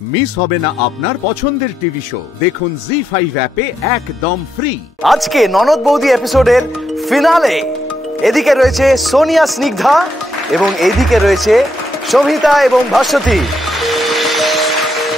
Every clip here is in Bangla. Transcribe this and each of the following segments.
মিস হবে না আপনার পছন্দের টিভি শো। দেখুন জি ফাইভ অ্যাপে একদম ফ্রি আজকে ননদ বৌদি এপিসোডের ফিনালে এদিকে রয়েছে সোনিয়া স্নিগ্ধা এবং এদিকে রয়েছে সভিতা এবং ভাস্বতী।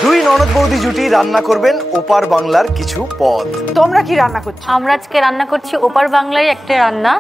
দুই ননদ বৌদি জুটি রান্না করবেন ওপার বাংলার কিছু পদ। তোমরা কি রান্না করছ? আমরা আজকে রান্না করছি ওপার বাংলার একটা রান্না।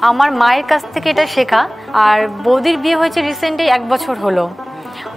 আমার মায়ের কাছ থেকে এটা শেখা। আর বৌদির বিয়ে হয়েছে রিসেন্টলি এক বছর হলো।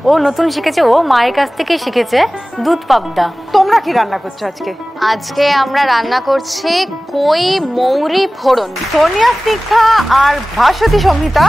ও নতুন শিখেছে ও মায়ের কাছ থেকেই শিখেছে দুধ পাবদা। তোমরা কি রান্না করছ আজকে? আজকে আমরা রান্না করছি কই মৌরি ফোড়ন। সোনিয়া স্নিগ্ধা আর ভাস্বতী সংহিতা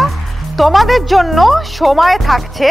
তোমাদের জন্য সময় থাকছে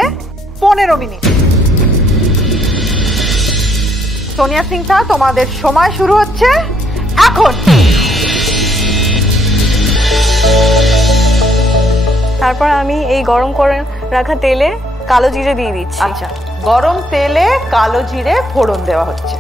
পনেরো মিনিট। সোনিয়া সিংহা তোমাদের সময় শুরু হচ্ছে এখন। তারপর আমি এই গরম করে রাখা তেলে কালো জিরে দিয়ে দিচ্ছি। আচ্ছা গরম তেলে কালো জিরে ফোড়ন দেওয়া হচ্ছে।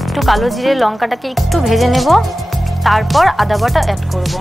একটু কালো জিরে লঙ্কাটাকে একটু ভেজে নেব তারপর আদা বাটা অ্যাড করব।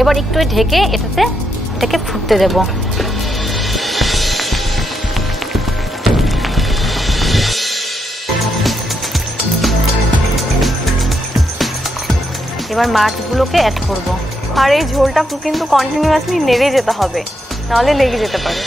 এবার একটু ঢেকে এটাতে এটাকে ফুটতে দেব। এবার মাছগুলোকে অ্যাড করব। আর এই ঝোলটা কিন্তু কন্টিনিউয়াসলি নেড়ে যেতে হবে, নাহলে লেগে যেতে পারে।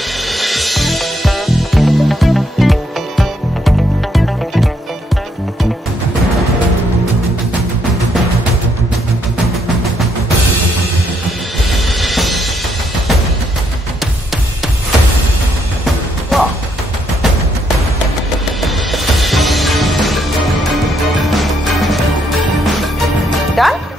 ডান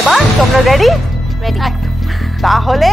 এবার তোমরা রেডি রেডি তাহলে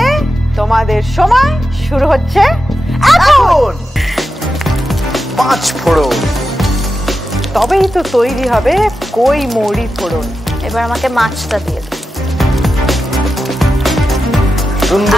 তোমাদের সময় শুরু হচ্ছে এখন। পাঁচ ফোড়ন। তবেই তো তৈরি হবে কই মৌরি ফোড়ন। এবার আমাকে মাছটা দিয়ে দাও।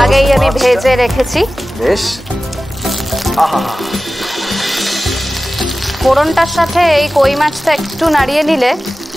আগেই আমি ভেজে রেখেছি। বেশ। আহা। ফোড়নটার সাথে এই কই মাছটা একটু নাড়িয়ে নিলে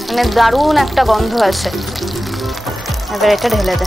মানে দারুণ একটা গন্ধ আছে এবার এটা ঢেলে দে।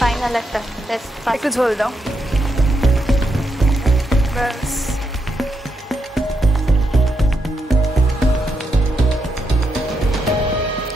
ফাইনাল একটা একটু ঝোল দাও। ব্যাস।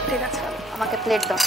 ঠিক আছে আমাকে প্লেট দাও।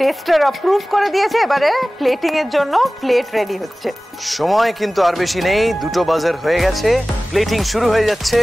টেস্টার অ্যাপ্রুভ করে দিয়েছে, এবারে প্লেটিং এর জন্য প্লেট রেডি হচ্ছে। সময় কিন্তু আর বেশি নেই, দুটো বাজার হয়ে গেছে প্লেটিং শুরু হয়ে যাচ্ছে,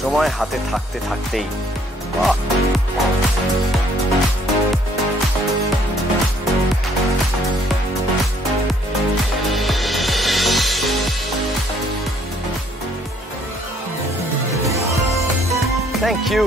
সময় হাতে থাকতে থাকতেই। Thank you